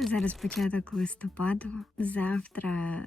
Зараз початок листопаду. Завтра.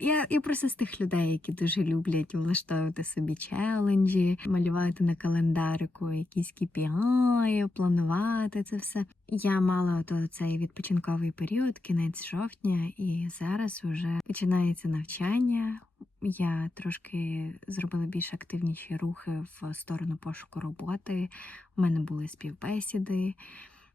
Я, я просто з тих людей, які дуже люблять влаштовувати собі челенджі, малювати на календарику якісь KPI, планувати це все. Я мала ото цей відпочинковий період, кінець жовтня, і зараз уже починається навчання. Я трошки зробила більш активніші рухи в сторону пошуку роботи. У мене були співбесіди.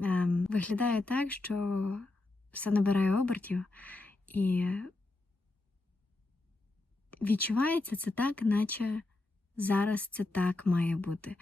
Ем, виглядає так, що все набирає обертів, і відчувається це так, наче зараз це так має бути.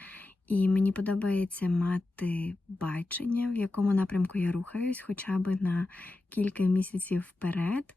І мені подобається мати бачення, в якому напрямку я рухаюсь, хоча б на кілька місяців вперед,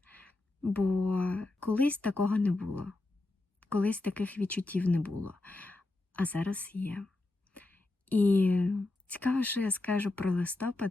бо колись такого не було, колись таких відчуттів не було, а зараз є. І цікаво, що я скажу про листопад,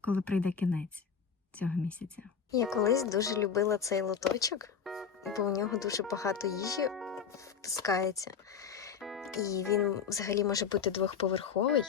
коли прийде кінець цього місяця. Я колись дуже любила цей лоточок, бо у нього дуже багато їжі втискається. І він взагалі може бути двохповерховий.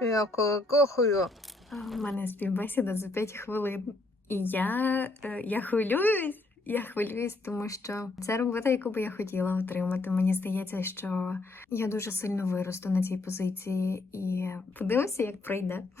Я кохаю. У мене співбесіда за 5 хвилин. І я, е, я хвилююсь. Я хвилююсь, тому що це робота, яку би я хотіла отримати. Мені здається, що я дуже сильно виросту на цій позиції, і подивимося, як пройде.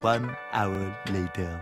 One hour later.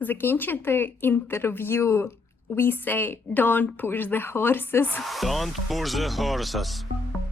Закінчити інтерв'ю. We say don't push the horses. Don't push the horses.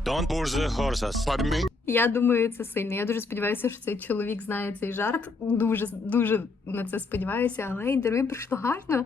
Don't push the horses. Pardon me? Я думаю, це сильно. Я дуже сподіваюся, що цей чоловік знає цей жарт. Дуже дуже на це сподіваюся, але інтерв'ю пройшло гарно,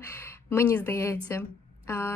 мені здається.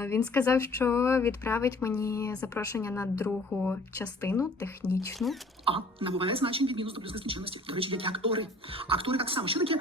Він сказав, що відправить мені запрошення на другу частину технічну. А набуває значень від мінус до плюс нескінченності. До речі, як і актори. Актори так само. Що таке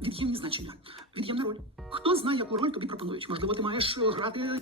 від'ємні значення? Від'ємна роль. Хто знає, яку роль тобі пропонують? Можливо, ти маєш е, грати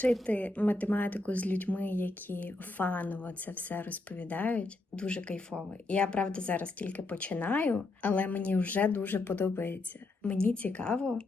Вчити математику з людьми, які фаново це все розповідають, дуже кайфово. Я правда зараз тільки починаю, але мені вже дуже подобається. Мені цікаво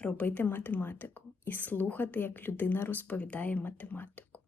робити математику і слухати, як людина розповідає математику.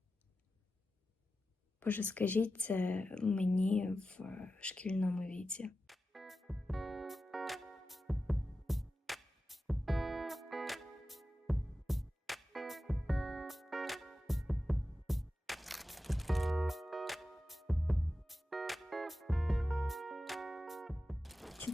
Боже, скажіть це мені в шкільному віці.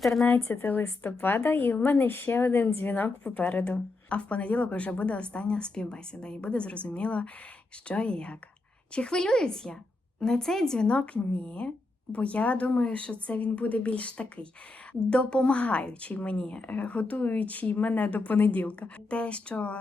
«14 листопада, і в мене ще один дзвінок попереду. А в понеділок вже буде остання співбесіда, і буде зрозуміло, що і як. Чи хвилююсь я? На цей дзвінок ні, бо я думаю, що це він буде більш такий допомагаючий мені, е, готуючий мене до понеділка. Те, що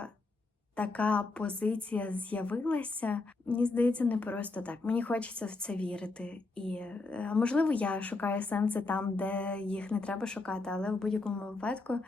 така позиція з'явилася, мені здається, не просто так. Мені хочеться в це вірити. І е, можливо, я шукаю сенси там, де їх не треба шукати, але в будь-якому випадку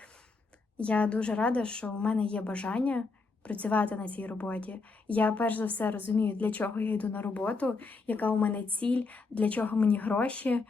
я дуже рада, що у мене є бажання працювати на цій роботі. Я перш за все розумію, для чого я йду на роботу, яка у мене ціль, для чого мені гроші.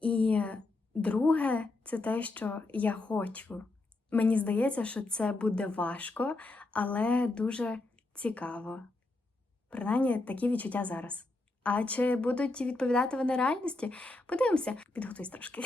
І друге, це те, що я хочу. Мені здається, що це буде важко, але дуже цікаво. Принаймні, такі відчуття зараз. А чи будуть відповідати вони реальності? Подивимося, підготуйсь трошки.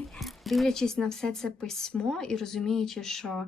Дивлячись на все це письмо і розуміючи, що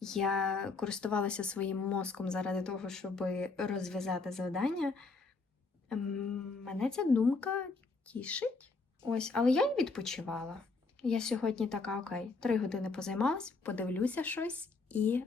я користувалася своїм мозком заради того, щоб розв'язати завдання, мене ця думка тішить. Ось, але я й відпочивала. Я сьогодні така, окей, три години позаймалась, подивлюся щось і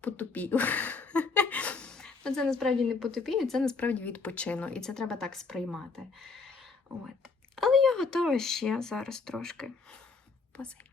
потупію. Ну, це насправді не потупію, це насправді відпочину, і це треба так сприймати. От. Але я готова ще зараз трошки позайматися.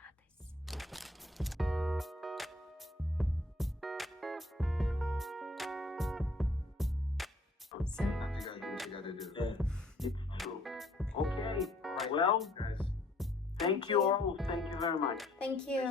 Well, thank you all. Thank you very much. Thank you.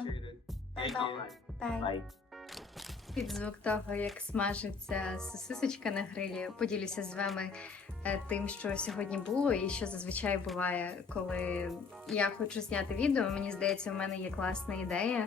All right. Bye. Bye. Під звук того, як смажиться сосисочка на грилі, поділюся з вами е, тим, що сьогодні було, і що зазвичай буває, коли я хочу зняти відео. Мені здається, у мене є класна ідея,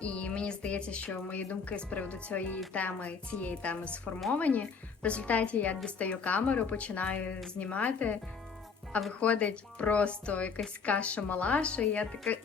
і мені здається, що мої думки з приводу цієї теми, цієї теми сформовані. В результаті я дістаю камеру, починаю знімати, а виходить просто якась каша малаша, і я така.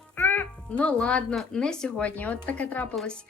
Ну ладно, не сьогодні. От таке трапилось.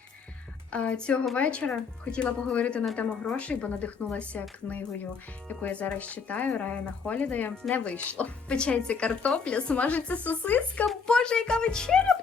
Цього вечора хотіла поговорити на тему грошей, бо надихнулася книгою, яку я зараз читаю Райана Холідея. Не вийшло. Печеться картопля, смажиться сосиска. Боже, яка вечеря!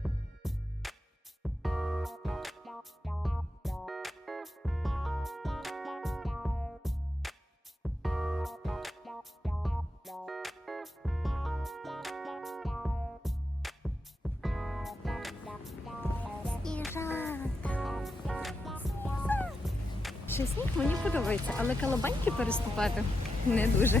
Сніг мені подобається, але калабаньки переступати не дуже.